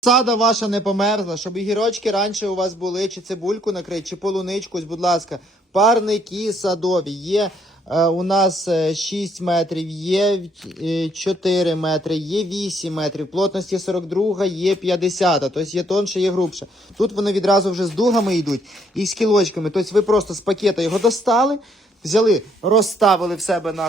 Сада ваша не померзла, щоб і гірочки раніше у вас були, чи цибульку накрити, чи полуничкусь, будь ласка, парники садові. Є е, у нас е, 6 метрів, є е, 4 метри, є 8 метрів, плотності 42, є 50, тобто є тонше, є грубше. Тут вони відразу вже з дугами йдуть і з кілочками. Тобто ви просто з пакета його достали, взяли, розставили в себе на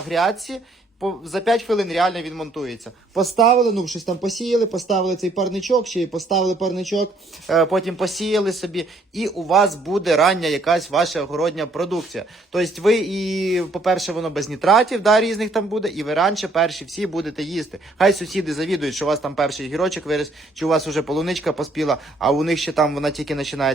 грядці. По, за 5 хвилин реально він монтується. Поставили, ну щось там посіяли, поставили цей парничок, ще й поставили парничок, е, потім посіяли собі, і у вас буде рання якась ваша огородня продукція. Тобто ви і, по-перше, воно без нітратів, да, різних там буде, і ви раніше перші всі будете їсти. Хай сусіди завідують, що у вас там перший гірочок виріс, чи у вас вже полуничка поспіла, а у них ще там вона тільки починає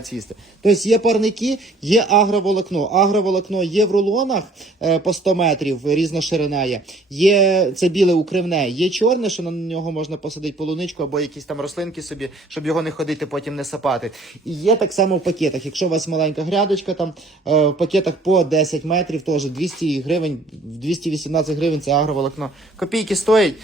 цвісти. Тобто є парники, є агроволокно. Агроволокно є в рулонах е, по 100 метрів, різна ширина є. Є це біле укривне, є чорне, що на нього можна посадити полуничку або якісь там рослинки собі, щоб його не ходити, потім не сапати. І є так само в пакетах. Якщо у вас маленька грядочка, там е, в пакетах по 10 метрів, теж 200 гривень, 218 гривень це агроволокно. Копійки стоїть,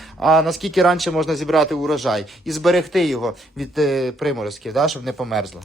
а наскільки раніше можна зібрати урожай і зберегти його від е, приморозків, да, щоб не померзло.